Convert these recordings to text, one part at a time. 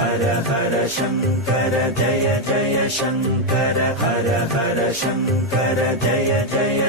ஹர ஹர சங்கர ஜய ஜய சங்கர ஹர ஹர சங்கர ஜய ஜய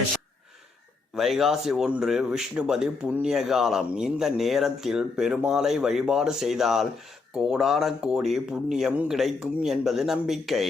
வைகாசி ஒன்று விஷ்ணுபதி புண்ணிய காலம் இந்த நேரத்தில் பெருமாளை வழிபாடு செய்தால் கோடான கோடி புண்ணியம் கிடைக்கும் என்பது நம்பிக்கை.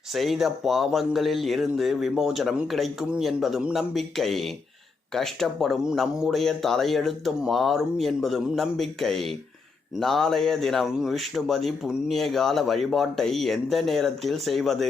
செய்த பாவங்களில் இருந்து விமோசனம் கிடைக்கும் என்பதும் நம்பிக்கை. கஷ்டப்படும் நம்முடைய தலையெழுத்து மாறும் என்பதும் நம்பிக்கை. நாளைய தினம் விஷ்ணுபதி புண்ணிய கால வழிபாட்டை எந்த நேரத்தில் செய்வது?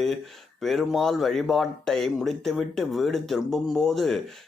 பெருமாள் வழிபாட்டை முடித்துவிட்டு வீடு திரும்பும்போது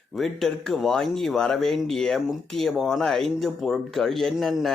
வீட்டிற்கு வாங்கி வரவேண்டிய முக்கியமான ஐந்து பொருட்கள் என்னென்ன?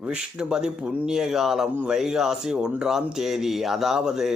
விஷ்ணுபதி புண்ணிய காலம் வைகாசி ஒன்றாம் தேதி அதாவது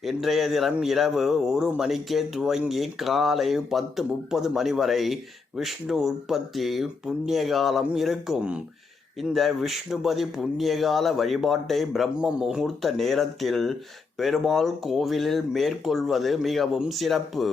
இன்றைய தினம் இரவு ஒரு மணிக்கே துவங்கி காலை பத்து முப்பது மணி வரை விஷ்ணு உற்பத்தி புண்ணிய காலம் இருக்கும். இந்த விஷ்ணுபதி புண்ணியகால வழிபாட்டை பிரம்ம முகூர்த்த நேரத்தில் பெருமாள் கோவிலில் மேற்கொள்வது மிகவும் சிறப்பு.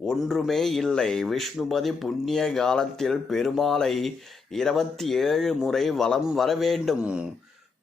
ஒன்றுமே இல்லை. விஷ்ணுபதி புண்ணிய காலத்தில் பெருமாளை இருபத்தி ஏழு முறை வலம் வர வேண்டும்.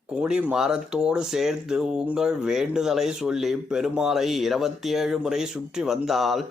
கொடி மரத்தோடு சேர்த்து உங்கள் வேண்டுதலை சொல்லி பெருமாளை இருபத்தி ஏழு முறை சுற்றி வந்தால்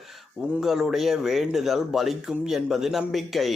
உங்களுடைய வேண்டுதல் பலிக்கும் என்பது நம்பிக்கை.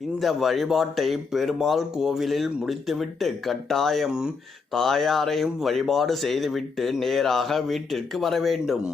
இந்த வழிபாட்டை பெருமாள் கோவிலில் முடித்துவிட்டு கட்டாயம் தாயாரையும் வழிபாடு செய்துவிட்டு நேராக வீட்டிற்கு வர வேண்டும்.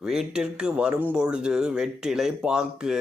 வீட்டிற்கு வரும்பொழுது வெற்றிலை பாக்கு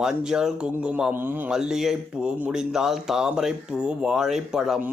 மஞ்சள் குங்குமம் மல்லிகைப்பூ முடிந்தால் தாமரைப்பூ வாழைப்பழம்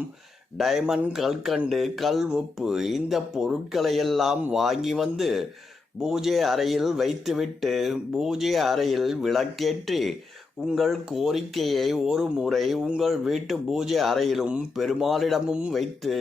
டைமண்ட் கல்கண்டு கல் உப்பு இந்த பொருட்களையெல்லாம் வாங்கி வந்து பூஜை அறையில் வைத்துவிட்டு பூஜை அறையில் விளக்கேற்றி உங்கள் கோரிக்கையை ஒரு முறை உங்கள் வீட்டு பூஜை அறையிலும் பெருமாளிடமும் வைத்து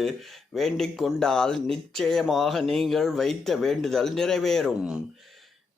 வேண்டிக் கொண்டால் நிச்சயமாக நீங்கள் வைத்த வேண்டுதல் நிறைவேறும்.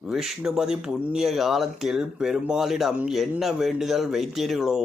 விஷ்ணுபதி புண்ணிய காலத்தில் பெருமாளிடம் என்ன வேண்டுதல் வைத்தீர்களோ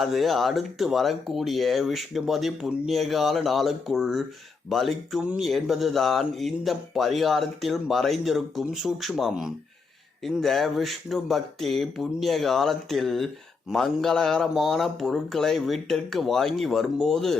அது அடுத்து வரக்கூடிய விஷ்ணுபதி புண்ணியகால நாளுக்குள் பலிக்கும் என்பதுதான் இந்த பரிகாரத்தில் மறைந்திருக்கும் சூட்சுமம். இந்த விஷ்ணு பக்தி புண்ணிய காலத்தில் மங்களகரமான பொருட்களை வீட்டிற்கு வாங்கி வரும்போது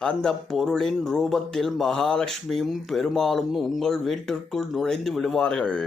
அந்த பொருளின் ரூபத்தில் மகாலட்சுமியும் பெருமாளும் உங்கள் வீட்டிற்குள் நுழைந்து விடுவார்கள்.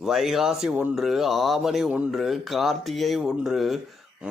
வைகாசி ஒன்று ஆவணி ஒன்று கார்த்திகை ஒன்று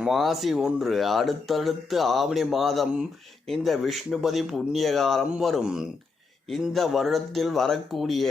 மாசி ஒன்று அடுத்தடுத்து ஆவணி மாதம் இந்த விஷ்ணுபதி புண்ணியகாலம் வரும். இந்த வருடத்தில் வரக்கூடிய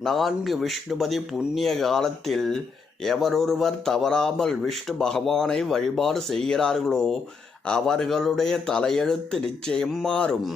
நான்கு விஷ்ணுபதி புண்ணிய காலத்தில் எவரொருவர் தவறாமல் விஷ்ணு பகவானை வழிபாடு செய்கிறார்களோ அவர்களுடைய தலையெழுத்து நிச்சயம் மாறும்.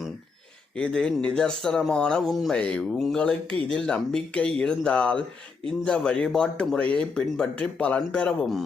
இது நிதர்சனமான உண்மை. உங்களுக்கு இதில் நம்பிக்கை இருந்தால் இந்த வழிபாட்டு முறையை பின்பற்றி பலன் பெறவும்.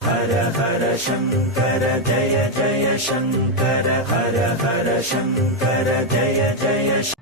ஹர ஹர சங்கர ஜய ஜய சங்கர ஹர ஹர சங்கர ஜய ஜய